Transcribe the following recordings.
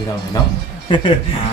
พี่น้องเนาะมา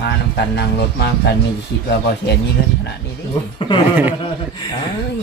มานำกันนั่งรถมานำกันมีคิดว่าบ่แสนมีเงินขนาดนี้เดิเอ้ย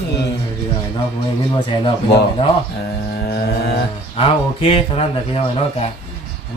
พี่น้องเนาะบ่เงินบ่แสนเนาะพี่น้องเนาะเอเอออเอาโอเคเท่านั้นแต่พี่น้องเนาะก็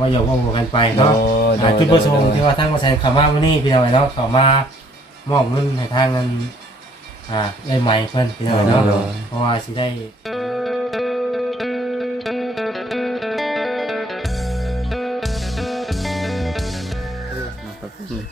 มาอยู่วงกันไปโดเนาะโดอ่าจุดประสงค์ที่ว่าทางมาแสนเข้ามาวันนี้พี่น้องเนาะเข้ามามอบเงินให้ทางเงินอ่าได้ใหม่เพิ่นพี่น้องเนาะเพราะว่าสิได้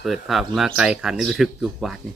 เปิดภาพมาไกลขันนึกทึกอยู่บาดนี่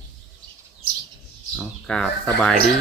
เอากราบสบายดี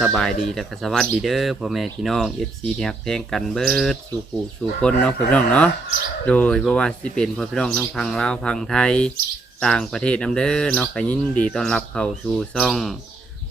สบายดีแล้วก็สวัสดีเด้อพ่อแม่พี่น้อง FC ที่ฮักแพงกันเบิดสู่ผู้สู่คนเนาะพ่อพี่น้องเนาะโดยบ่ว่าสิเป็นพ่อพี่น้องทั้งพังลาวพังไทยต่างประเทศนํเด้อเนาะก็ยินดีต้อนรับเข้าสู่ซ่อง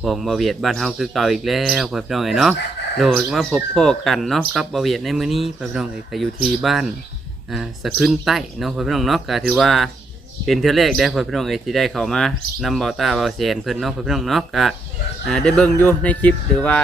ของบาเวียดบ้านเฮาคือเก่าอีกแล้วพ่อพี่น้องเนาะโดยมาพบพ่อกันเนาะกับบาเวียดในมื้อนี้พ่อพี่น้องเอ้ยก็อยู่ที่บ้านอ่าสะขึ้นใต้เนาะพ่อพี่น้องเนาะก็ถือว่า เป็นเทือแรกได้พ่อพี่น้องเอยที่ได้เข้ามานำเบาตาเบาแสนเพิ่นเนาะพ่อพี่น้องเนาะก็อ่าได้เบิ่งอยู่ในคลิปหรือว่า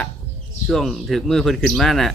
ช่วงถึกมือเพิ่นขึ้นมาน่ะ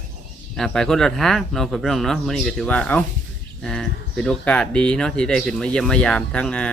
อ่าไปคนละทางเนาะพ่อพี่น้องเนาะมื้อนี้ก็ถือว่าเอ้าอ่าเป็นโอกาสดีเนาะที่ได้ขึ้นมาเยี่ยมมายามทั้งอ่า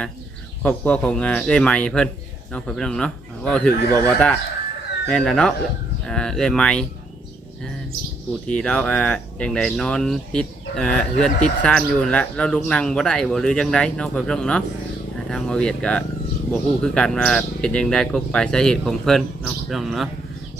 ครอบครัวของอ่าเอ้ยใหม่เพิ่นเนาะพ่อพี่น้องเนาะเว่าถึกอยู่บ่เบาตาแม่นแล้วเนาะอ่าเอ้ยใหม่ ผู้ที่เราอ่าจังไดนอนติดอ่าเฮือนติดซ่านอยู่ละเราลุกนั่งบ่ได้บ่หรือจังไดเนาะพ่อพี่น้องเนาะอ่าทางมาเวียดก็บอกฮู้คือกันว่าเป็นยังไงก็ไปสาเหตุของเพิ่นเนาะพี่น้องเนาะ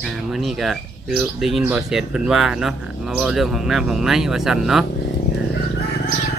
อ่าเมื่อนี้ก็คือได้ยินบอเสียเพิ่นว่าเนาะมาเว่าเรื่องของน้ำของในว่าสั่นเนาะอ่า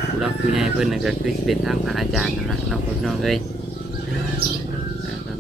ผู้รักผู้ใหญ่เพิ่นน่ะก็คือเป็นทางพระอาจารย์นั่นแหละเนาะพี่น้องเอ้ย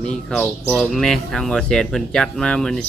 มีเข้าวของแน่ทางบอเสียนเพิ่นจัดมามื้อนี้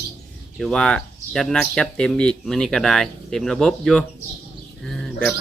ถือว่าจัดนักจัดเต็มอีกมือนี้ก็ได้ เต็มระบบอยู่แบบ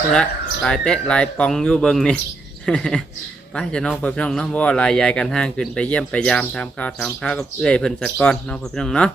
พุ่นละลายเตะลายปองอยู่เบิงนี่ ไปจะน้องเพื่อนพี่น้องเนาะว่าลายยายกันห้างขึ้นไปเยี่ยมไปยามทำข้าวทำข้าวกับเอื้อยเพิ่นสะก้อนน้องเพื่อนพี่น้องเนาะ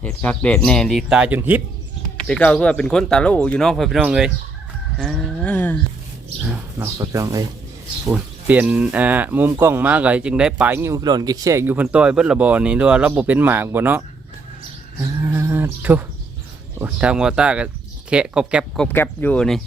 เด็ดคักเด็ดแน่ดีตาจนฮิปแต่เก่าคือว่าเป็นคนตาโลอยู่น้องเพื่อนพี่น้องเลยน้องเพื่อนพี่น้องเลยปุ่น ปลี่ยนอ่ามุมกล้องมาก็จึงได้ปลายนิ้วหล่นกิ๊กแชกอยู่เพันต้อยเบิดระบอนี่ด้วยระบบเป็นหมากบ่เนาะอ่าทุโอ้ทางวอต้าก็แคะกอบแก๊บกอบแก๊บอยู่นี่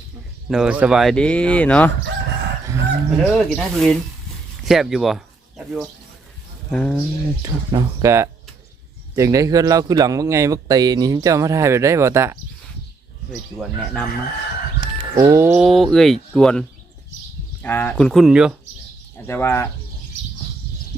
โดยสบายดีเนาะเด้อกินได้ทุเรียนแซ่บอยู่บ่จับอยู่เออทุกเนาะกะจึงได้เพื่อนเราคือหลังว่าไงบักตีนี่เจ้ามาถ่ายแบบได้บ่ตะเคยชวนแนะนำนะโอ้เอ้ยจวน อ่าคุณคุณอยู่แต่ว่า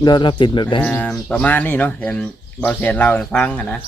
เราเราเป็นแบบได้อ่าประมาณนี้เนาะเห็นบอเซนเล่าให้ฟังอะนะ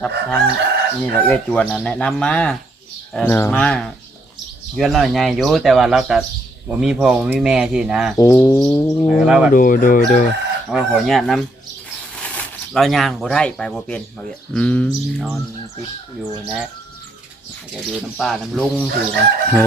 ครับทางนี่เราเอื้อจวนน่ะแนะนำมาเอ่อมาเยือนเราใหญ่อยู่แต่ว่าเราก็บ่มีพ่อบ่มีแม่ที่นะ โอ้เออเราแบบ โดยโดยโดยเราขออนุญาตนำเราย่างบ่ได้ไปบ่เป็นบ่เวียอืมนอนติดอยู่นะ จะอยู่น้ำป้าน้ำลุงถือมาโอ้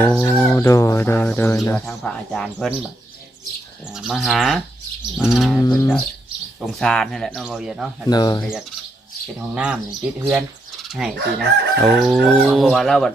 โดยโดยโดยโดยทางพระอาจารย์เพิ่นแบบเอ่อมาหาอืมามหาเพิ่นจะสงสารนี่แหละเน้องเราเรียนเนาะเนอะก็อยากเป็นห้องน้ำนี่ติดเฮือนให้ทีนะโอ้เพราะว่าเราแบบ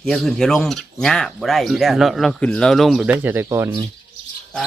เที่ยวขึ้นเที่ยวลงยากบ่ได้อยู่แล้วเราเราขึ้นเราลงแบบได้จากแต่ก่อนนี่ก็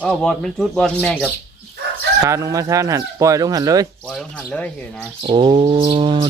ก็บอลมันชุดบอลแม่กับ พาลงมาชานหันปล่อยลงหันเลย ปล่อยลงหันเลยคือนะ โอ้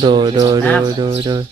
โดยโดยโดยโดยโดย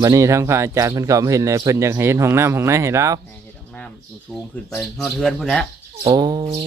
บัดนี้ทางพระอาจารย์เพิ่นเขามาเห็นเลยเพิ่นอยากให้เห็นห้องน้ำห้องในให้เราแม่เฮ็ดห้องน้ำสูงๆขึ้นไปนอดเฮือนพุ่นแหละโอ้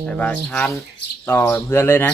แต่ว่าทานต่อเพื่อนเลยนะ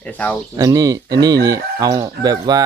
แต่เสาอันนี้อันนี้นี่เอาแบบว่า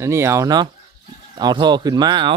อันนี้เอาเนาะเอาท่อขึ้นมาเอา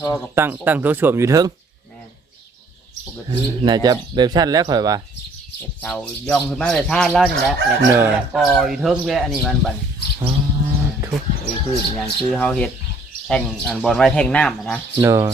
ท่อกับตั้งตั้งโถส้วมอยู่เทิงแม่นปกติน่าจะแบบชั้นแล้วข่อยว่า เห็ดเสาย่องขึ้นมาเลยท่านแล้วนี่แหละแล้วเนก็อะก็อยู่เทิงเลยอันนี้มันบันอ๋อทุกนี่คืออย่างคือเฮาเห็ดแท่งอันบอลไว้แท่งน้ำอะนะเนอะ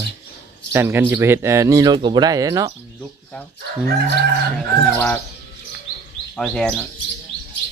ชั้นกันจะไปเฮ็ดเอ่อนี่รถก็บ่ได้เนาะอืมลุกเขาอืมแนะว่าเอาแทน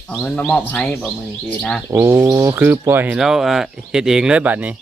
เอาเงินมามอบให้บอกมือทีนะโอ้คือปล่อยให้เราเอ่อเฮ็ดเองเลยบัดนี้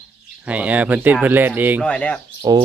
ให้เอ่อเพิ่นติดเพิ่นเล่นเอง ร้อยแล้วโอ้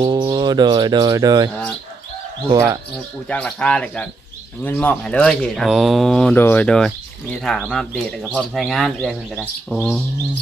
โดยโดยโดย อ่าเพราะว่ากูจ้างราคาเลยกัน เอาเงินมอบให้เลยทีนะโอ้โดยโดยมีถามมาอัปเดตแล้วก็พร้อมใช้งานเอื้อยเพิ่นก็ได้โอ้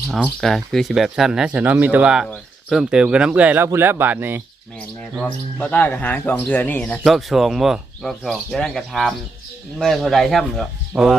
เอาก็คือสิแบบชั้นแล้วฉันเนาะมีแต่ว่าโดยเพิ่มเติมกับน้ำเอื้อยแล้วพูดแล้วบาทนี่แม่นแม่นเพราะบ่ต้าก็หาสองเดือนนี่นะรอบสองบ่รอบสองเดือนนั้นก็ทำเมื่อเท่าใดช่ำหรอกเพโอ้ราะว่า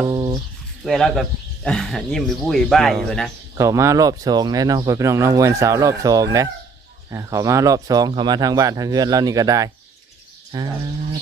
เวลาก็ ยิ้มไปบุ้ยบ้ายอยู่นะเขามารอบสองแล้วเนาะเพื่อนพี่น้องเน้องวันเสาร์รอบสองนะอ่าเขามารอบสองเขามาทางบ้านทางเฮือนเรานี่ก็ได้อ่า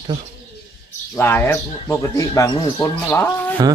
ทุก หลายอะปกติบางมือคนมาหลายฮะ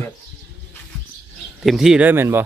เต็มที่เลยแม่นบ่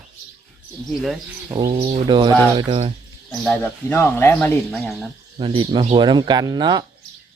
เต็มที่เลยโอ้โดยโดยโดยจังใดแบบพี่น้องและมาลินมาอย่างนั้นมาดิดมาหัวน้ำกันเนาะ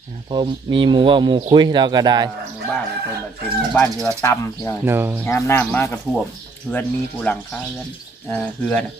อ่าพอมีหมูเว่าหมูคุยเราก็ได้อ่าหมู่บ้านเป็นแบบเป็นหมู่บ้านที่ว่าต่ำพี่น้องเนาะน้ำน้ำมากกระท่วมเพื่อนมีกูหลังคาเพื่อนเอ่อเพื่อนอะ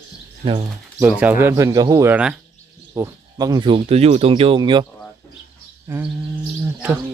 เนาะเบิ่งเสาเพื่อนเพิ่นก็ฮู้แล้วนะโอ้บังสูงตัวอยู่ตรงโจงอยู่เพราะว่าอ่าทุก น้ำนี่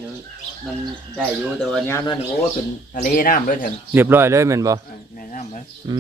มันได้อยู่แต่ว่าน้ำนั่นโอ้เป็นทะเลน้ำด้วยเถอะเรียบร้อยเลยแม่นบ่อ่าแม่น้ำเลยอื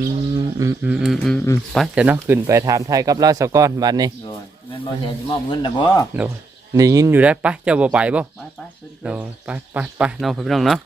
มอืมอืมอืมอืมอืมไปจะเนาะขึ้นไปถามไทยกับเราสกอนบัดนี้โดยแม่นบ่แทนสิมอบเงินนะบ่โดยนี่ยินอยู่ได้ไปเจ้าบ่ไปบ่ไปไปขึ้นโดยไปไปไปน้องพี่น้องเนาะ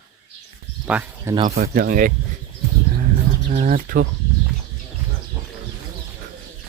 ไปน้องพี่น้องเอ้ยอ่าทุก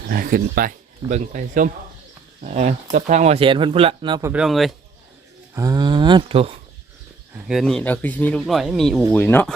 อ่าขึ้นไปเบิ่งไปส้มเอ่อกับทางว่าเสียนเพิ่นพุ่นละเนาะพี่น้องเอ้ยอ่าทุก เฮือนนี้เราคือมีลูกน้อยมีอู่เนาะ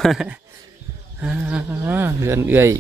เฮือนเอื้อย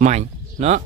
ใหม่เนาะ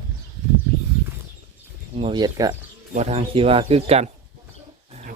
หมเวียดกะบ่ทางชีว่าคือกัน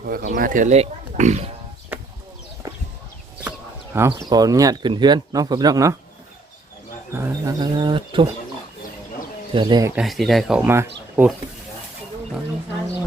พอเขามาเถื่อเล็กเอาขออนุญาตขึ้นเฮือนเน้องพี่น้องเนาะทุกเถื่อแรกได้สิได้เขามาพูด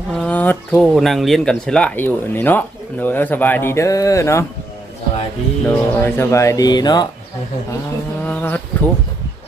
อ่าทุกนั่งเรียนกันสลายอยู่นนี้เนาะโดยเอาสบายดีเด้อเนาะายดีโดยสบายดีเนาะอ่าทุก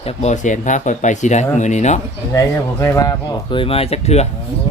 จักบ่อเสียนพาคอยไปสิได้มือนี้เนาะยังไงเนี่ยผมเคยมาพ่อบ่เคยมาจักเทื่อ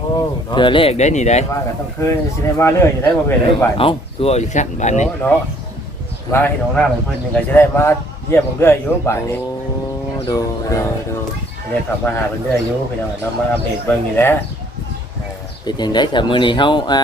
โอ้เนาะเทื่อแรกได้นี่ได้มาก็ต้องเคยสิได้มาเรื่อยอยู่ได้บ่เป็นได้บ่ายเอ้าตัวอีกชั้นบ้านนี้เนาะมาเห็นของหน้าเหมือนเพิ่นยังไงจะได้มาเยี่ยมผมเรื่อยอยู่บ่ายโอ้นี้โดยโดยโดยเรียกกลับมาหาเพิ่นเรื่อยอยู่พี่น้องเนาะมาอัปเดตเบิ่งนี่แหละอ่าเป็นยังไงแต่มื้อนี้เฮาอ่า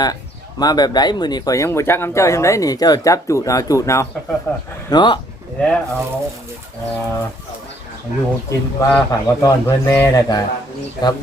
มาแบบใดมื้อนี้ข่อยยังบ่จักน้ำเจ้าจังไดนี่เจ้าจับจูดเอาจูดเอาเนาะนี่แหละเอาเอ่อเอาอยู่กินมาฝากมาต้อนเพิ่นแน่แล้วก็ครับ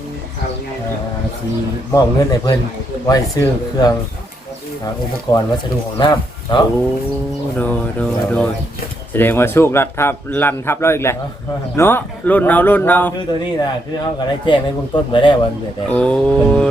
เอ่อสิมอบเงินให้เพิ่นไว้ซื้อเครื่องอ่าอุปกรณ์วัสดุของน้ำเนาะโอ้โดยโดยโดยแสดงว่าโชครัดทับลันทับแล้วอีกแหละเนาะรุ่นเอารุ่นเอา คือตัวนี้นะคือเขาก็ได้แจ้งในเบื้องต้นไว้แล้ววันเดือนแต่โอ้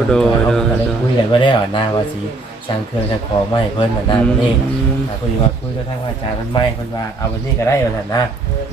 โดยโดยเขาก็ได้โดยคุยกันไว้แล้วนะว่าสิ สั่งเครื่องสั่งของมาให้เพิ่นเหมือนนะวันนี้อืมอ่าคุยว่าคุยกับทางอาจารย์มันไม่เพิ่นว่าเอาวันนี้ก็ได้วันนั้นนะ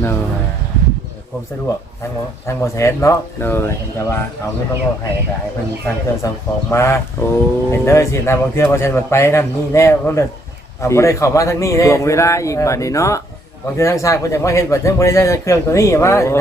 โดยอ่าความสะดวกทางหมอทางโมเสนเนาะโดยเพิ่นจะว่าเอาเงินมาบอกให้ก็ให้เพิ่นสั่งเครื่องสั่งของมาโอ้เป็นเด้อสินะบางเทื่อโมเสนมันไปนั่นนี่แน่มันเลยเอาบ่ได้เข้ามาทางนี้แน่ ช่วงเวลาอีกบัดนี้เนาะ บางเทื่อทางซ้ายเพิ่นจะมาเฮ็ดบัดยังบ่ได้ใช้เครื่องตัวนี้มาโอ้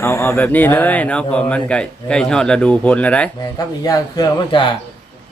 เอาเอาแบบนี้เลยเนาะเพอมันใกล้ใกล้ฮอดฤดูฝนแล้วได้ แม่นครับอีกอย่างเครื่องมันจะ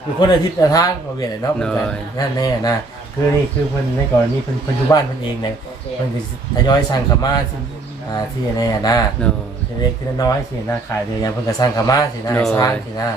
คือคนอาทิตย์ละทางเราเวียนเนาะมันจะเลยนั่นแน่นะคือนี่คือเพิ่นในกรณีเพิ่นเพิ่นอยู่บ้านเพิ่นเองเนี่ยเพิ่นจะทยอยสั่งเขามาที่อ่าที่แน่นะโดย ทีเล็กทีน้อยสินะขายเดือนยังเพิ่นก็สั่งเขามาสินะเลยสร้างสินะ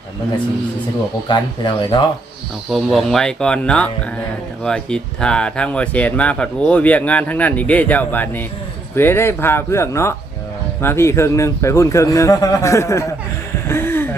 แต่มันก็สิสิสะดวกกว่ากันพี่น้องเอ้ยเนาะ เอาความวงไว้ก่อนเนาะแม่อ่าแม่แต่ว่าจิตถ่าทั้งบ่เชนมาผัดโอ้ยเวียกงานทั้งนั้นอีกเด้เจ้าบัดนี้เพื่อได้พาเพื่อนเนาะ เออ มาพี่ครึ่งหนึงไปพุ่นครึ่งหนึง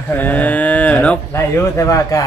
เออเนาะได้อยู่แต่ว่าก็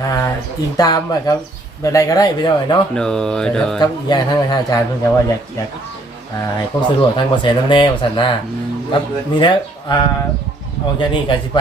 อ่าอิงตามว่าครับแบบใดก็ได้พี่น้องเอ้ยเนาะโดยโดย ครับอีกอย่างทางอาจารย์เพิ่นก็ว่าอยากอยากอ่าให้ความสะดวกทางบ่แสนน้ำแน่ว่าซั่นนะอืมครับมีแล้วอ่าออกจากนี่ก็สิไป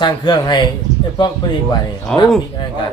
สร้างเครื่องให้ไอ้ป๊อกเพิ่นอีกว่านี่เอา น้ำอีกอันนั้นก็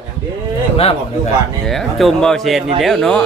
หน้าผมอยู่บ้านนี่เดี๋ยวจมเบาเชนนี่แล้วเนาะ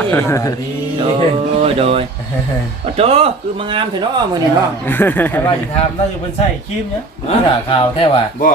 ดีโดยโดยโอ้โตคือมางามเถอะเนาะมื้อนี้เนาะ แต่ว่าสิถามเราอยู่เพิ่นใช้ครีมเนี่ยหน้าขาวแท้ว่าบ่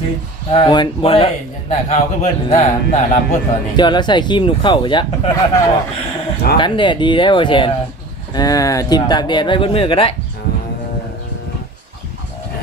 สิอ่าม่วนม่วนบ่ได้หน้าขาวคือเพิ่นหน้าหน้าลำเพิ่นตอนนี้เจอแล้วใส่ครีมหนุกเข้าไปจ้ะกันแดดดีได้บ่เชนอ่าทิมตากแดดไว้บนมือก็ได้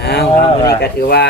อ้าวครับวันนี้ก็ถือว่า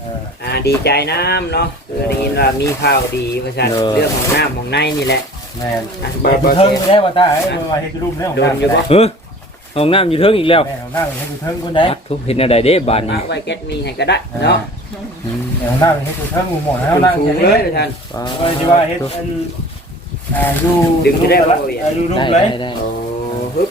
เออ อ่าดีใจน้ำเนาะคือได้ยินว่ามีข่าวดีเพราะฉะนั้นเรื่องของน้ำของในนี่แหละแม่นอะเฮ็ดบ่อยู่บ่เทิงเสียไปได้ว่าตาเอ้ยว่าเฮ็ดอยู่รุมแล้วโดนอยู่บ่เฮ้ยห้องน้ำอยู่เทิงอีกแล้วแม่ของหน้าเฮ็ดอยู่เทิงคนใดทุกเห็นอะไรเด้บานนี้เอาไว้แก๊สมีให้ก็ได้เนาะอืมแม่ของหน้าเฮ็ดอยู่เทิงหมู่หมดแล้วนั่งสูแค่งนี้เลยท่านว่าสิว่าเฮ็ดอันอ่าอยู่ดึงจะได้บ่อ่าอยู่รุมได้เลยได้ได้โอ้ฮึบ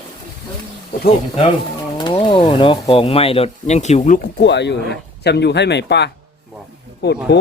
โอ้ถูทุกกเทิงโอ้ เนาะของใหม่รถยังขิวลุกกั่วอยู่นะจำอยู่ให้ไหมป้าโคตรโห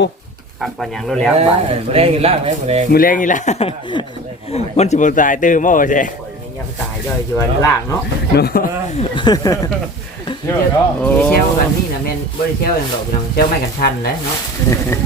ขับปัญญางแล้วแล้วบ้านแรงล่างไหมแรงมือแรงนี่ละมันจะบตายตื่นมาบ่ใช่ยังตายย่อยอยู่ล่างเนาะเนาะเยอะเนาะโอ้ที่เชี่ยวกันนี่นะแม่นบ่ได้เชี่ยวอย่างดอกพี่น้องเชี่ยวไม่กันชันเลยเนาะ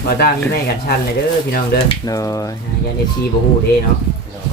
บ่ต้ามีไม่กันชันเลยเด้อพี่น้องเด้อโดยอ่ายัน FC บ่ฮู้เด้เนาะ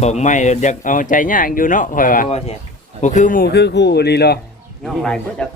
ของใหม่อยากเอาใจยากอยู่เนาะข่อยว่าเพราะว่าเสียบ่คือหมู่คือคู่ดีเหรอ น้องหลายเพิ่นจะ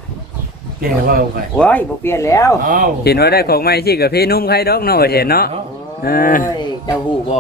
เก่งว่าเอาไปโอ้ยบ่เปลี่ยนแล้วเอาเห็นว่าได้ของใหม่สิกับพี่นุ่มใครดอกเนาะว่าเห็นเนาะ โอ้ยเจ้าฮู้บ่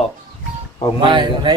ผมไม่ไม่ได้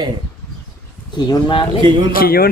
ขี่ยุ่นมาเลยขี่ยุ่นขี้ยุ่น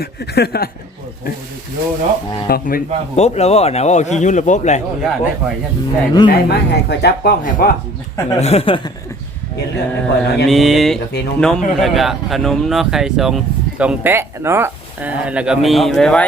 โยเนาะอ่าเอามันปุ๊บแล้วบ่นะว่าขี้ยุ่นแล้วปุ๊บเลยโอ้ยได้ข่อยยันได้ได้ไหมให้คอยจับกล้องให้บ่เปลี่ยนเรื่องให้คอยเนาะยันมีกาแฟนมแล้วก็ขนมเนาะไข่ทรงทรงแตะเนาะเออแล้วก็มีไว้ไว้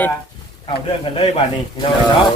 เข้าเรื่องกันเลยบัดนี้พี่น้องเนาะ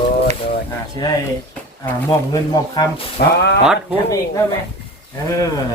อ่าสิได้อ่ามอบเงินมอบคำเนาะฮอตพูดอีกได้ไหมเออเ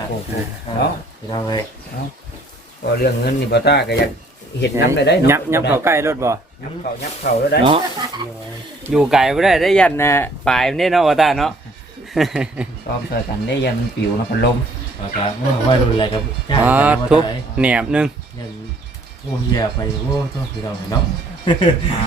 นาะพี่น้องเลยก็เรื่องเงินนี่บ่ต้าก็อยากเห็นน้ำได้ได้ยับยับเข้าใกล้รถบ่ยับเข้ายับเข้าแล้วได้เนาะอยู่ไกลบ่ได้ได้ยันน่ะปลายมันนี่เนาะว่าตาเนาะซ้อมช่วยกันได้ยันมันปิวนะพัดลมแล้วก็เมื่อว่ารุนอะไรกับจ้างอ๋อทุบแหนบหนึงยันโอ้เหี้ยไปโอ้ต้องพี่น้องเนาะ มา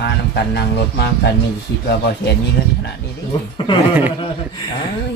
มานำกันนั่งรถมากันมีคิดว่าบ่แสนมีเงินขนาดนี้ดิเอ้ย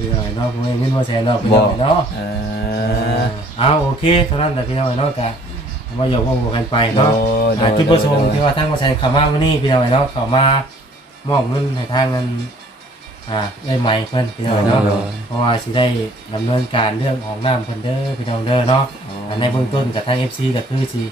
พี่น้องเนาะเงินว่าแสนเนาะพี่น้องเนาะเอเอออเอาโอเคเท่านั้นแหละพี่น้องเนาะกะมาหยอกว่าหมู่กันไปโดเนาะโดอ่าจุดประสงค์ที่ว่าทางมาใช้คำว่าวันนี้พี่น้องเนาะเขามามอบเงินให้ทางเงินอ่าได้ไหมเพิ่นพี่น้องเนาะเพราะว่าสิได้ดำเนินการเรื่องของน้ำเพิ่นเด้อพี่น้องเด้อเนาะอันในเบื้องต้นกับทาง FC ก็คือสิ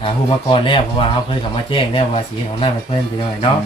อ่าฮู้มาก่อนแล้วเพราะว่าเขาเคยเข้ามาแจ้งแล้วว่าสิเฮ็ดของน้ำให้เพิ่นพี่น้องเนาะ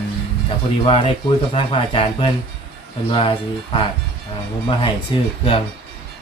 แต่พอดีว่าได้คุยกับทางพระอาจารย์เพื่อนเพิ่นว่าสิฝากอ่างบมาให้ซื้อเครื่อง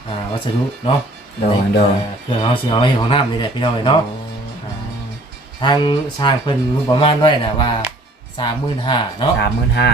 อ่าวัสดุเนาะโดยโดยเอ่อเครื่องเอาสิเอาไว้ของน้ำนี่แหละพี่น้องเนาะ ทางช่างเพิ่นงบประมาณไว้นะว่า35,000เนาะสามหมื่นห้า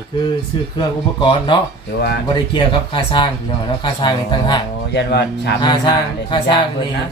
35,000คือซื้อเครื่องอุปกรณ์เนาะหรือว่าบ่ได้เกี่ยวกับค่าสร้างพี่น้องเนาะค่าสร้างนี่ต่างหาก โอ้ยันว่าสามหค่ามื่นสห้าร้างเลยค่าสร้างเพิ่นนี่นะ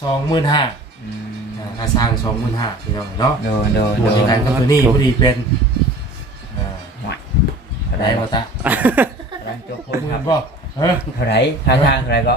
25,000อืมอ่า ค่าสร้าง25,000พี่น้องเนาะโดยโดยบโดวกยกันกับตัวนี้พอดีเป็นอ่าเท่าไหได้ร่บ่ตะร้านจบคคนนครับบ่เออเท่าไหร่ค่าทางเท่าไหร่ก็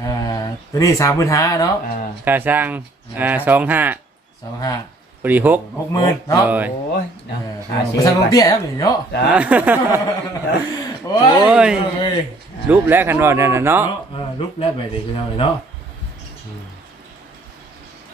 อ่าตัวนี้สามหมื่นห้าเนาะอ่าค่าสร้างอ่าสองห้าสองห้าพอดีหก หกหมื่นเนาะโอ้ยโอ้ยเอเนาะอหาภาเสีษาลงเตี้ยครับนี่เนาะจ้า โอ้โอ้ยยรูปแล้วคันว่านั่นน่ะเนาะเออรูปแรกไปดิพี่น้องเนาะอืม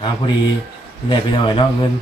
อ่าพอดีนี่แหละพี่น้องเนาะเงิน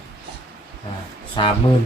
อ่าสามหมื่น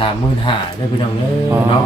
สามหมื่นห้าได้พี่น้องเด้อ๋ออเนาะ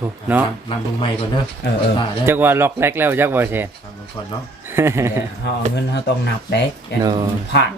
ถูกเนาะนำเบิ่งใหม่ก่อนเด้อเออเออตาเด้อจักว่าล็อกแรกแล้วจักว่าแช่ทำเบิ่งก่อนเนาะเฮาเอาเงินเฮาต้องนับเด้เนอะผ่าน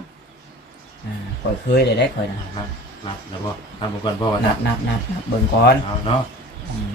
อ่าข่อยเคยได้ได้ข่อยนะนับนับแล้วบ่ทำเบิ่งก่อนบ่นันับบนับนับนับเบิ่งก่อนเอาเนาะอืม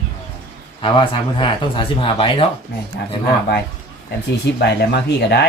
ถามว่าสามหมื่นห้าต้องสามสิบห้าใบเนาะแม่สามสิบห้าใบแถมสี่สิบใบแล้วมาพี่ก็ได้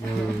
หนึ่ง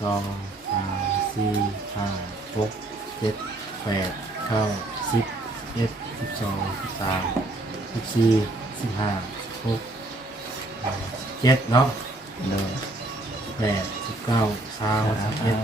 สองสามสี่ห้าหกเจ็ดแปดเก้าสิบเอ็ดสิบสองสิบสามสิบสี่สิบห้าหกเจ็ดเนาะเด้อแปดสิบเก้าสามสิบเอ็ด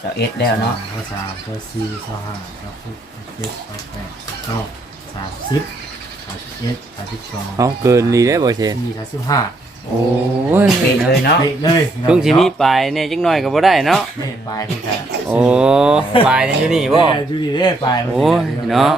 เจ้าเอ็ดแล้วเนาะข้อสามข้อสี่ข้อห้าข้อหกข้อเจ็ดข้อแปดข้อเก้าสามสิบสามสิบเอ็ดสามสิบสองเอาเกินนี่ได้บ่แช่สี่สามสิบห้า โอ้ยเป๊ะเลยเนาะเด็กเลยช่วงที่มีปลายเนี่ยจักหน่อยก็บ่ได้เนาะนี่ปลายพี่ชายโอ้ปลายเนี่ยอยู่นี่บ่แม่อยู่นี่เด้ปลายโอ้ยเนาะ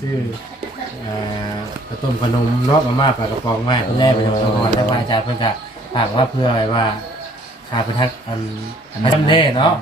ซื้อเอ่อกระต้มขนมเนาะมาม่าปลากระป๋องมาให้เพิ่นแรกไปแล้วก่อนแล้วอาจารย์เพิ่นก็ถามว่าเพื่ออะไรว่าค่าเป็นทักอันอันทำเน่เนาะ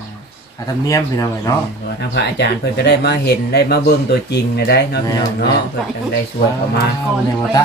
ค่าทำเนียมเป็นอะไรเนาะ ทางพระอาจารย์เพิ่นก็ได้มาเห็นได้มาเบิ่งตัวจริงได้เนาะพี่น้องเนาะเพิ่นจังได้ช่วยเข้ามาเข้าในวัตะ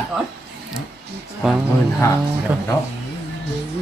หมื่นห้าเนาะ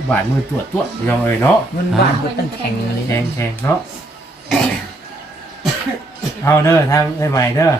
บาทมือตรวจตรวจเราเลยเนาะเงินบ้านเพิ่นตั้งแข็งเลยแชงแชงเนาะเอาเด้อทางไอ้ใหม่เด้อ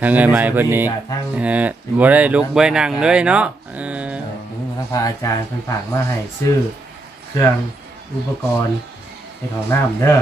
ทางไงใหม่เพิ่นนี่ทางเอ่อบ่ได้ลุกบ่ได้นั่งเลยเนาะเออเออนี่ทางพระอาจารย์เพิ่นฝากมาให้ซื้อเครื่องอุปกรณ์ในของน้ำเด้อ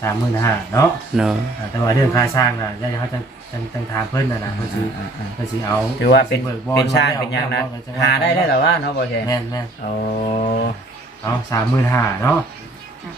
สามหมื่นห้าเนาะเนาะอ่าแต่ว่าเรื่องค่าสร้างน่ะยายเขาจะจังจังถามเพิ่นน่ะนะเพิ่นสิเพิ่นสิเอาถือว่าเป็นบิกบอลเป็นชาติเป็นอย่างนั้นหาได้ได้หรอว่าเนาะบ่ใช่แม่นแม่นโอ้เอาสามหมื่นห้าเนาะ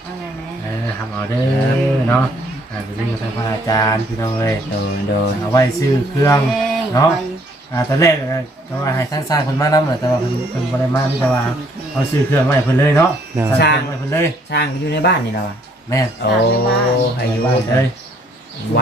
เอาไงแม่เออทำเอาเด้อเนาะอ่าเป็นเรื่องทางพระอาจารย์พี่น้องเลยโดนโดนเอาไว้ซื้อเครื่องเนาะไปอ่าตอนแรกก็ก็ว่าให้ท่านสร้างเพิ่นมานำแต่ว่าเพิ่นเพิ่นบ่ได้มามีแต่ว่าเอาซื้อเครื่องไว้ให้เพิ่นเลยเนาะสร้างเครื่องไว้เพิ่นเลยช่างก็อยู่ในบ้านนี่แล้วอะแม่นโอ้ให้อยู่บ้านเลยไว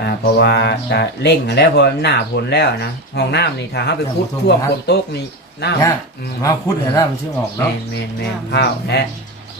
อ่าเพราะว่าจะเร่งแล้วเพอหน้าฝนแล้วนะห้องน้ำนี่ถ้าเขาไปคุดช่วงฝนตกนี่น้ำยากอืมมาคุดเนี่ยนะมันชื่อออกแมเนาะนแมนแมนข้าวและ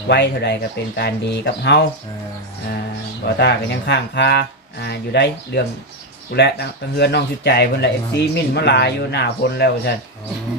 ไว้เท่าใดก็เป็นการดีกับเฮาเอออ่าบอตาก็ยังข้างคาอ่าอยู่ได้เรื่องกูและตั้งเฮือนน้องชุดใจเพิ่นละเอฟซีมินมาหลายอยู่หน้าฝนแล้วใช่น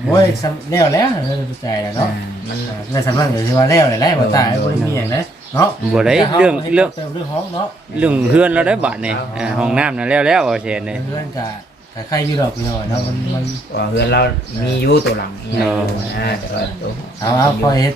โอ้ยสำแล้วแล้วเออใจแล้วเนาะอ่ามันเออเรื่องสำนักอยู่ที่ว่าแล้วเลยแล้วบ่ตายบ่ได้มีหยังนะเนาะบ่ได้เรื่องเรื่องเติมเรื่องห้องเนาะเรื่องเฮือนเราได้บาดนี่อ่าห้องน้ำนั่นแล้วแล้วเอาเช่นนี่เรื่องกะกะใครอยู่ดอกพี่น้อยเนาะมันมันว่าเฮือนเรามีอยู่ตัวหลังนี่เนาะอ่าแต่ว่าตัวเอาเอาคอยเฮ็ด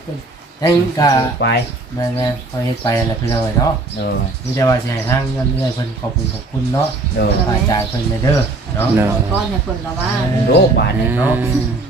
ยังกะไปแม่นๆคอยเฮ็ดไปแล้วพี่น้อยเนาะเออมีแต่ว่าสิให้ทางเงินเอื้อยเพิ่นขอบคุณขอบคุณเนาะเออฝ่ายจ่ายเพิ่นเด้อเนาะเนาะก้อนเนี่ยคนละว่าโลกบาทนี่เนาะ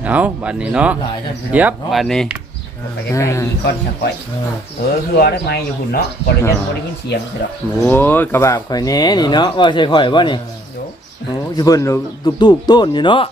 เอาบาดนี้เนาะหลายท่านพี่น้องเย็บเนาะบาดนี้เออ ไปใกล้ๆอีกก้อนสักก้อยเออเออคือว่าได้ไหมอยู่หุ่นเนาะบริยันบริยินเสียงใช่หรอโอ้ยกระบาบข่อยแน่นี่เนาะว่าใช่ข่อยบ่นี่โยโอ้สิเพิ่นตุกตุกๆต้นอยู่เนาะ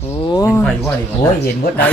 โอ้เห็ยนใครว่าดิโอ้ยเห็นหมดได้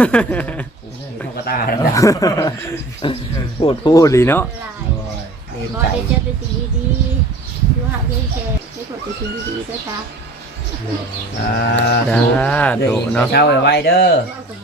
เท่ากระตาแล้วจ้ะปวดพูดเลยเนาะหลายโอ้ยเล่นก็ไก่ได้เจอแต่สิ่งดีๆดูหาเพียงแค่ได้ผลแต่สิ่งดีๆด้วยค่ะอ่าจ้าเดี๋ยวโตอีกเนาะเช้าไว้ๆเด้อว่าสม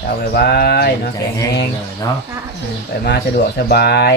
เด็จอ่าเช้าไว้ๆเนาะแข็งแรงเลยเนาะค่ะอืมไปมาสะดวกสบาย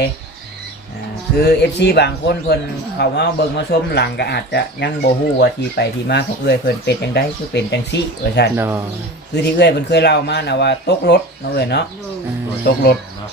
อ่าคือเอฟซีบางคนเพิ่นเขามาเบิ่งมาชมหลังก็อาจจะยังบ่ฮู้ว่าที่ไปที่มาของเอื้อยเพิ่นเป็นจังไดคือเป็นจังซี่ว่าซั่นเนาะคือที่เอื้อยเพิ่นเคยเล่ามานะว่าตกรถเนาะเอ้ยเนาะดูอืมตกรถเนาะ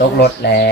ตกรถแหละ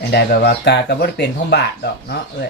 จังไดแบบว่ากาก็บ่ได้เป็นพ่อบาทดอกเนาะเอ้ย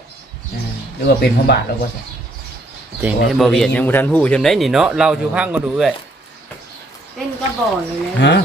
อืมหรือว่าเป็นพ่อบาทแล้วบ่ใช่เจ๋งได้บ่เวียดยังบ่ทันฮู้จนได้นี่เนาะเราอยู่พังก็ดูเอ้ย เป็นกระบอกเลยนะฮะ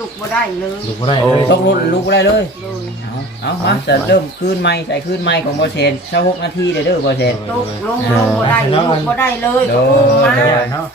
ลุกบ่ได้เลยลูกบ่ได้โอ้เลย ตกรถลุกได้เลย เลย เอาเอามาจะเริ่มคืนไม้ใส่คืนไม้ของบ่เชนเช้าหกนาทีเด้อเด้อบ่เชน ตกลงลงบ่ได้ลุกบ่ได้เลยก็อุ้มมาไม่ได้เนาะ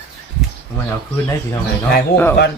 มันเอาคืนได้พี่น้องเลยเนาะถ่ายรูปก่อน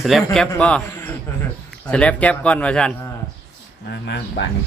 สแลปแก๊ปบ่สแลปแก๊ปก่อนว่าซั่นอ่ามามาบ้านนี้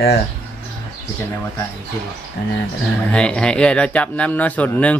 เออที่จะในว่าตายชื่อว่าอันนั้นก็อ่าได้ให้ให้เอ้ยเราจับน้ำเนาะส่วนหนึง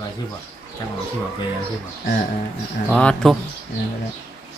ว่าชื่อว่า จังหวะชื่อว่าเป็นชื่อว่าเออเออเออเอออ๋อทุกเออก็ได้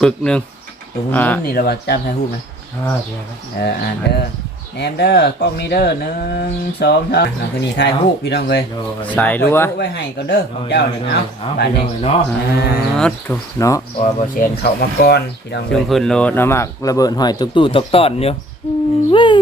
ปึกหนึงตรงนู้นนี่เราว่าจำถ่ายรูปไหมอ่าเดี๋ยวนะเอออ่านเด้อแนมเด้อกล้องนี้เด้อหนึ่งสองสามน้องคนนี้ถ่ายรูปพี่น้องเลยโดยสายรัวไว้ให้ก่อนเด้อของเจ้านี่เอาเอาบ้านพี่น้นี้องเนาะอ๋อทุกเนาะพอบ่เชนเข้ามาก่อนพี่น้องเลจุ่มยเพิ่นโลดน้ำหมักระเบิดหอยตุกตู้ตกต้อนอยู่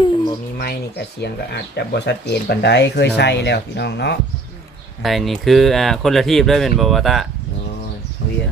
แต่บ่มีไม้นี่ก็เสียงก็อาจจะบ่ชัดเจนปานใดเคยใช้แล้วพี่น้องเนาะ ไอ้นี่คืออ่าคนละทีบเลยเป็นบ่ว่าตาโอ้ยเวียน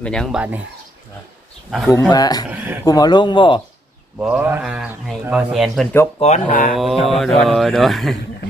เป็นหยังบาดนี่กลุ่มอะกลุ่มเอาลงบ่บ่อ่าให้บ่เชนเพิ่นจบก่อนโอ้ว่าโดยโดย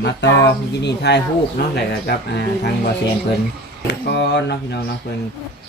มาต่อที่นี่ถ่ายรูปเนาะแล้วก็กับอ่าทางบ่เชนเพิ่นก่อนเนาะพี่น้องเนาะเพิ่น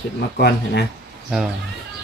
คิดมาก่อนนะเออ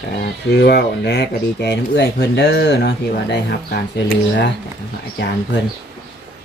ก็คือว่าอันแรกก็ดีใจน้ำเอื้อยเพิ่นเด้อเนาะที่ว่าได้รับการช่วยเหลือจากทางพระอาจารย์เพิ่น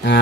อ่า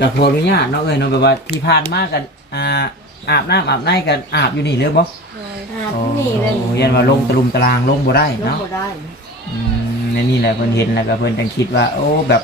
ก็ขออนุญาตเนาะเอ้ยเนาะแบบว่าที่ผ่านมากันอ่าอาบน้ำอาบในกันอาบอยู่นี่เลยบ่เลยหาที่นี่เลยโอ้ยันว่าลงตะลุมตารางลงบ่ได้ลงเนาะบ่ได้อืมในนี่แหละเพิ่นเห็นแล้วก็เพิ่นจังคิดว่า โอ้แบบ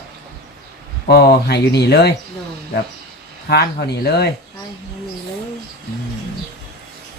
ก็ให้อยู่นี่เลยเลยแบบคานเขานี่เลยใช่ให้นี่เลยอืม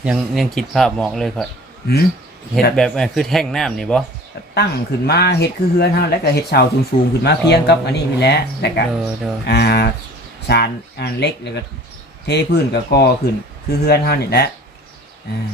ยังยังคิดภาพหมอกเลยค่อยหืม เห็นแบบอะคือแท่งน้ำนี่บ่ ตั้งขึ้นมาเฮ็ดคือเฮือนเฮาแล้วก็เฮ็ดเสาสูงๆขึ้นมาเพียงกับอันนี้นี่แหละแล้วก็เออเด้ออ่าชานอันเล็กแล้วก็เทพื้นกับกอขึ้น คือเฮือนเฮานี่แหละอ่า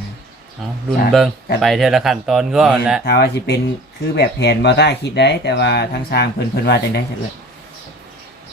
เอารุ่นเบิ่งครับ ไปเทอละขั้นตอนก็แหละถ้าว่าสิเป็นคือแบบแผนบ่ต้าคิดได้ แต่ว่าทางสร้างเพิ่นเพิ่นว่าจังได๋จักเลย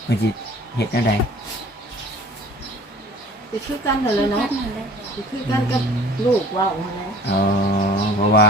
เพิ่นสิเฮ็ดจังไดจะคือกันเลยเนาะจะคือกันกับลูกว่าวนั่นแหละอ๋อเพราะว่า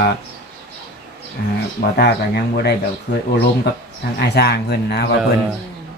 อ่าบ่ต้าก็ยังบ่ได้แบบเคยโอลมกับทางอ้ายสร้างเพิ่นนะว่าเพิ่น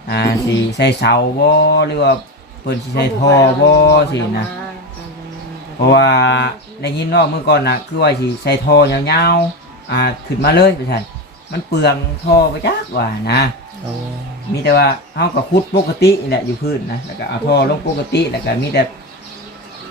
อ่าสิใส่เสาบ่หรือว่าเพิ่นสิใส่ท่อบ่สินะเพราะว่าได้ยินว่าเมื่อก่อนนะคือว่าสิใส่ท่อยาวๆอ่าขึ้นมาเลยไปใช่มันเปลืองท่อไปจักว่านะโอ้มีแต่ว่าเฮากับคุดปกตินี่แหละอยู่พื้นนะแล้วก็เอาท่อลงปกติแล้วก็มีแต่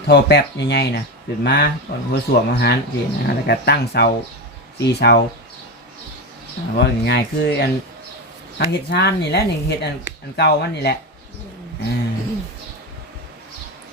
ท่อแป๊บใหญ่ๆนะขึ้นมาก่อนหัวสวมอาหารสินะแล้วก็ตั้งเสา สี่เสาอ่าว่าง่ายๆคืออันทางเฮ็ดชานนี่แหละนี่เฮ็ดอันอันเก่ามันนี่แหละอ่า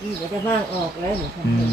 นี่จะได้บ้างออกแล้วหนูอืม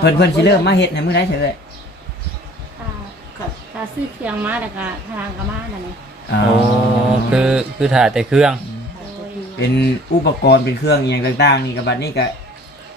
เพิ่นเพิ่นสิเริ่มมาเฮ็ดในมื้อใดเถอะถ้าก็ถ้าซื้อเคียงมาแล้วก็ทางก็มานั่นนี่ออ่าโอ้คือคือถ่ายแต่เครื่องโดยเป็นอุปกรณ์เป็นเครื่องอหย่างต่าง ๆ นี่กับบัดนี้ก็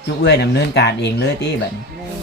จุกเอื้อยดำเนินการเองเลยที่บัดนี้โดย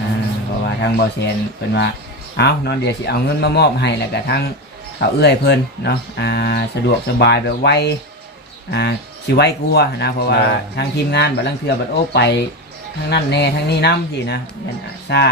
อ่าเพราะว่าทางบอเซนเป็นว่า เอาเนอนเดี๋ยวสิเอาเงินมามอบให้แล้วก็ทั้งเอาเอื้อยเพิ่นเนาะอ่าสะดวกสบายแบบไวอ่าสิไวกลัวนะเพราะว่าทางทีมงานบัดลังเทือบัดโอ้ไปทั้งนั้นแน่ทั้งนี้น้ำสินะเป็นอาซา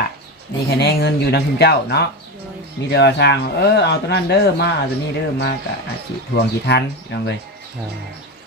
นี่แค่แน่เงินอยู่นำคุณเจ้าเนาะโดยมีแต่ว่าสร้างว่าเออเอาตัวนั้นเด้อมาเอาตัวนี้เด้อมาก็อาจสิทวงกี่ทันพี่น้องเลยอ่า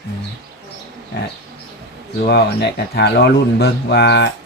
อืมอะคือว่าอันใดกระทารอรุ่นเบิ่งว่า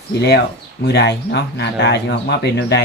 สีแล้วมือใดเนาะหน้าตาสิออกมาเป็นแบบใด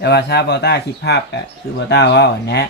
แต่ว่าชาบอต้าคิดภาพก็คือบอต้าว่าอันนี้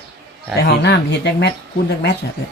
แต่ห้องน้ำเฮ็ดจักแมทคูณจักแมทอะเอ้ย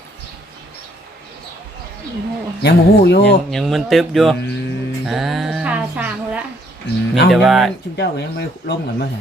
โอ้โหยังบ่ฮู้อยู่ยังยังมึนตึบอยู่อืมอ่าค่าสร้างละอืมีแต่ว่า เอ้ยังชุมเจ้าก็ยังไม่ล้มกันบ่ใช่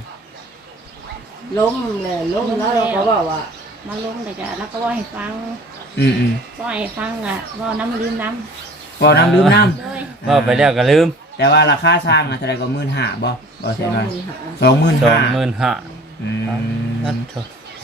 ล้มเลยล้มแล้วเราก็บอกว่ามาลงแต่จะแล้วก็ว่าให้ฟังอืมอืมว่าให้ฟังอะว่าน้ำลืมน้ บ่น้ำดื่มน้ำโดยำว่าไปแล้วก็ลืมแต่ว่าราคาสร้างอะเท่าไหร่ก็15,000บ่บ่สใช่องว่าหมื่นห้าสองหมื่นสองห้าหมื่นห้าอืมนั่นโถ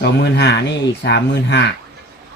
สองหมื่นห้านี่อีกสามหมื่นห้า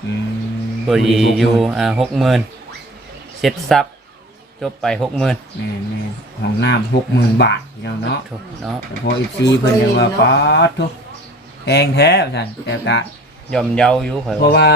อืมพอดีอยู่อ่าหกหมื่นเซ็ตซับจบไปหกหมื่นแม่แม่ของน้ำหกหมื่นบาทพี่น้องเนาะโถเนาะแต่พออีกซีเพิ่นยังว่าป๊าดทุกแพงแท้ท่าซั่นแต่กะยอมเยาอยู่ข่อยเพราะว่า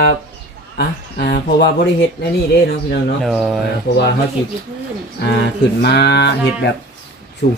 อะอ่าเพราะว่าบริเฮ็ดแนวนี่เด้เนาะพี่น้องเนาะโดยเพราะว่าเขาสิอยู่พื้นอ่าขึ้นมาเฮ็ดแบบ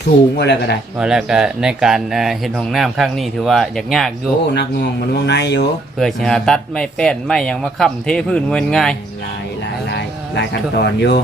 สูงๆว่าแล้วก็ได้ว่าแล้วก็ในการอ่าเห็นห้องน้ำข้างนี้ถือว่าอยากยากอยู่ โอ้นักงวงมันวงในอยู่เพื่อจะหาตัดไม่แป้นไม่หยังมาค้ำเทพื้นเวนง่ายลายลายลายลายขั้นตอนอยู่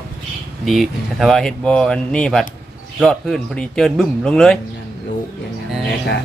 ดีแต่ว่าเฮ็ดบ่อันนี้ผัดรอดพื้นพอดีเจินบึ้มลงเลยยังรู้ยังยังแล้วก็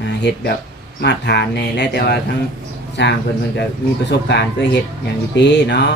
อ่าเฮ็ดแบบมาตรฐานในและแต่ว่าทั้ง สร้างเพิ่นเพิ่นก็มีประสบการณ์เคยเฮ็ดอย่างอีปีเนาะ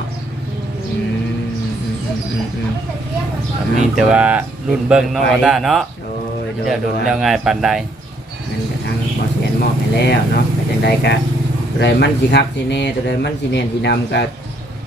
อืมอืมอืมอืมอืมมีแต่ว่ารุ่นเบิ่งเนาะว่าตาเนาะโดยโดย จะโดนแล้วง่ายปานใดนั่นก็ทั้งบ่เสียนมอบให้แล้วเนาะแต่จังใดก็ตัวใดมันสิครับสิแน่ตัวใดมันสิแน่นสินำก็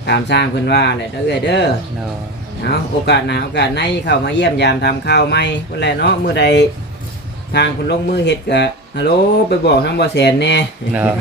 ตามสร้างเพิ่นว่าแหละเด้อเอ้ยเด้อเนาะเอาโอกาสหน้าโอกาสในเข้ามาเยี่ยมยามทำข้าวไหมเพิ่นแหละเนาะมื้อใด ทางคุณลงมือเฮ็ดก็ฮัลโหลไปบอกทางบ่แสนแน่เนาะ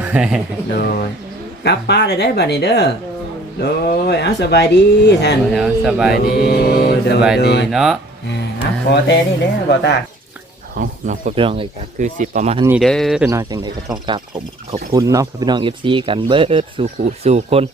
โดยกลับป้านได้ได้บัดนี้เด้อโดยโดยเอาสบายดีท่านเอาสบายดีสบายดีเนาะอ่าขอแต่นี่เด้อบ่ตาเอาเนาะพ่อพี่น้องเอ้ยก็คือสิประมาณนี้เด้อเนาะจังไดก็ต้องกราบขอบขอบคุณเนาะพ่อพี่น้อง FC กันเบิดสู่คู่สู่คน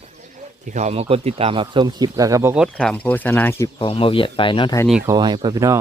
ที่เขามากดติดตามรับชมคลิปแล้วก็บกดขามโฆษณาคลิปของมาเวียดไปเนาะท้ายนี้ขอให้พ่อพี่น้อง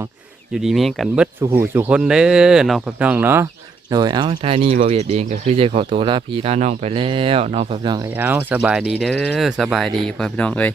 อยู่ดีมีกันเบิดสู่หูสู่คนเด้อเนาะพ่อพี่น้องเนาะโดยเอ้าท่ายนี่บาเวียดเองก็คือจะขอตัวลาพี่ลาน้องไปแล้วเนาะพ่อพี่น้องเอ้ยเอาสบายดีเด้อสบายดีพับน้องเอ้ย